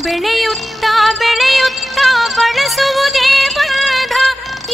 ಬೆಳೆಯುತ್ತಾ ಬೆಳೆಯುತ್ತಾ ಬಳಸುವುದೇ ಬಾಧ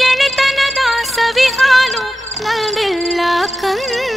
ಎಳೆತನದ ಸವಿಹಾಲು ನಂದೆಲ್ಲ ಕಂದ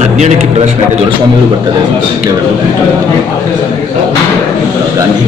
ಹದಿನೇಳಕ್ಕೆ ಪ್ರದರ್ಶನಕ್ಕೆ ದೊರೆಸ್ವಾಮಿಗಳು ಕೇಳಿದ್ರು. Gandhi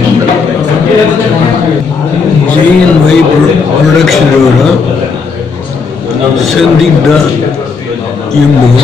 J N Y production ಅವರ ಸಂದಿಗ್ಧ ಎಂಬುವ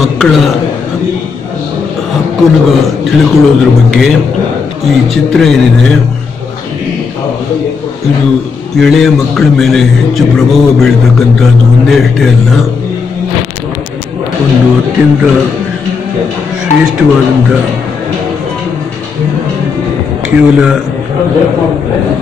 ಮಕ್ಕಳ ಹಕ್ಕನ್ನು ತಿಳ್ಕೊಳ್ಳೋದ್ರ ಬಗ್ಗೆ ಈ ಚಿತ್ರ ಏನಿದೆ? ಇದು ಎಳೆಯ ಮಕ್ಕಳ ಮೇಲೆ ಹೆಚ್ಚು ಪ್ರಭಾವ ಬೀಳ್ತಕ್ಕಂಥದ್ದು ಒಂದೇ ಅಷ್ಟೇ ಅಲ್ಲ. ಒಂದು ಅತ್ಯಂತ ಶ್ರೇಷ್ಠವಾದಂಥ ಕೇವಲ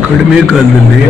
ಕಡಿಮೆ ಕಾಲದಲ್ಲಿ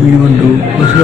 ಈ ಒಂದು ಹೊಸ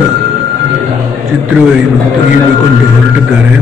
ಚಿತ್ರವನ್ನು ತೆಗೆಯಬೇಕು ಅಂತ ಹೊರಟಿದ್ದಾರೆ.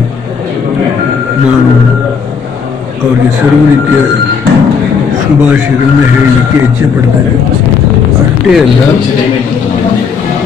ನಾನು ಅವರಿಗೆ ಸರ್ವ ರೀತಿಯ ಶುಭಾಶಯಗಳನ್ನ ಹೇಳಲಿಕ್ಕೆ ಇಚ್ಛೆ ಪಡ್ತಾರೆ. ಅಷ್ಟೇ ಅಲ್ಲ,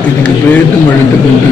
ಇದಕ್ಕೆ ಪ್ರಯತ್ನ ಮಾಡಿರ್ತಕ್ಕಂಥ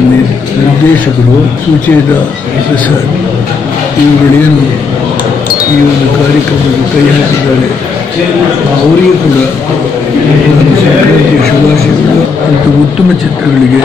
ನಿರ್ದೇಶಕರು ಸುಚೇತ ಪ್ರಸಾದ್. ಇವುಗಳೇನು ಈ ಒಂದು ಕಾರ್ಯಕ್ರಮದಲ್ಲಿ ಕೈ ಹಾಕಿದ್ದಾರೆ. ಅವರಿಗೆ ಕೂಡ ಸಂಕ್ರಾಂತಿಯ ಶುಭಾಶಯಗಳು ಮತ್ತು ಉತ್ತಮ ಚಿತ್ರಗಳಿಗೆ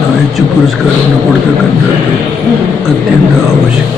ನಾವು ಹೆಚ್ಚು ಪುರಸ್ಕಾರವನ್ನು ಕೊಡ್ತಕ್ಕಂಥದ್ದು ಅತ್ಯಂತ ಅವಶ್ಯಕ.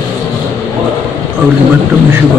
ಅವ್ರಿಗೆ ಮತ್ತೊಮ್ಮೆ ಶುಭ